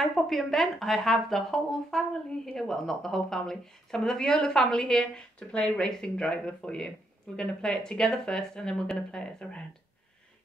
Hi Poppy and Ben, I have the whole family here. Well, not the whole family, some of the Viola family here to play Racing Driver for you. We're going to play it together first and then we're going to play it around.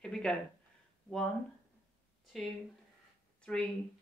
Here we go. One, two, three.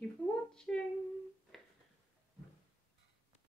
you for watching.